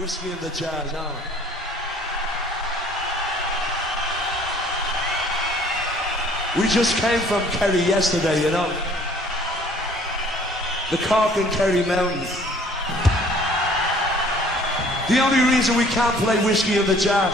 Whiskey in the jar now. We just came from Kerry yesterday, you know. The Cork and Kerry Mountains. The only reason we can't play Whiskey in the Jar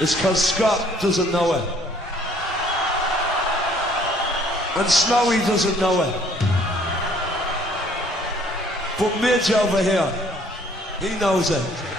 is because Scott doesn't know it. And Snowy doesn't know it. But Midge over here, he knows it.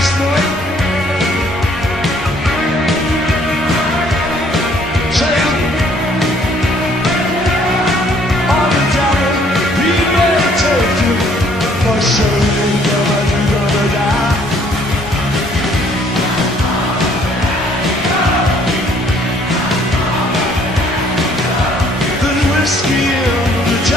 First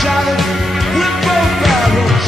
shot with both barrels.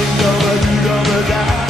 Ain't gonna, you gonna die.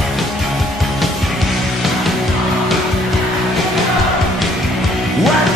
Whack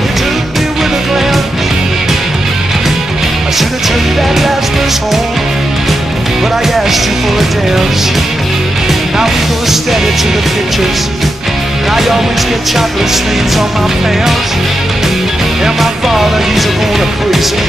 you took me with a glance. I should have took that last Lazarus home, but I asked you for a dance. Now we go steady to the pictures. And I always get chocolate stains on my pants. And my father, he's a going crazy.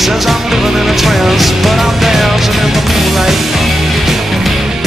Says I'm living in a trance, but I'm dancing in the moonlight.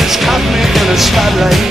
It's caught me in a spotlight.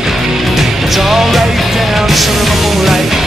It's alright dancing in the moonlight.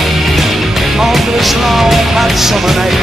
On this long hot summer night.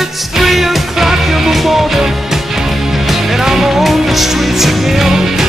It's three o'clock in the morning and I'm on the streets again.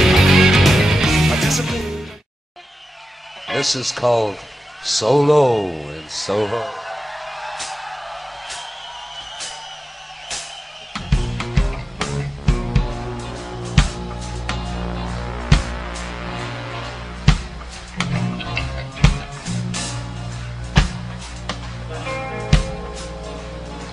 This is called Solo in Soho.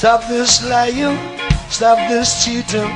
Stop this lying, stop this cheating.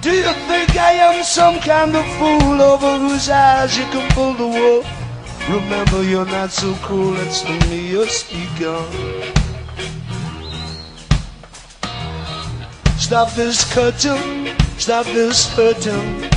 Do you think I am some kind of fool over whose eyes you can pull the wool? Remember, you're not so cool, it's to me you're speaking. Stop this cutting, Stop this hurting.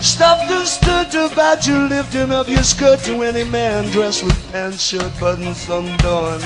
Stop this dirt about you lifting up your skirt to any man dressed with pants, shirt, buttons undone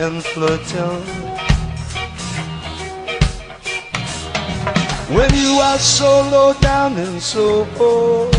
and flirting. When you are so low down and so low,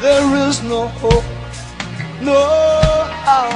there is no hope, no how.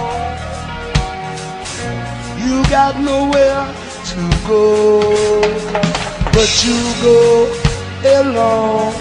You got nowhere to go, but you go alone.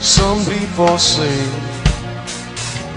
Some people say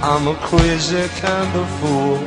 I'm a crazy kind of fool.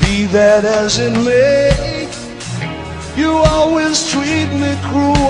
Be that as it may, you always treat me cruel.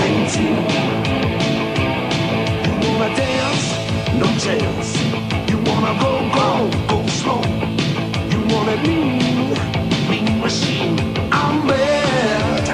19. You wanna dance, no chance. You wanna go, go, go slow. You mean machine. I'm bad.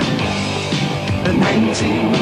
19.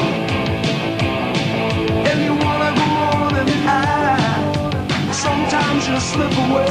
And you wanna go on and high. Sometimes you slip away.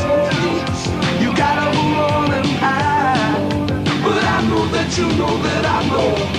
You gotta go on and high. But I know that you know that I know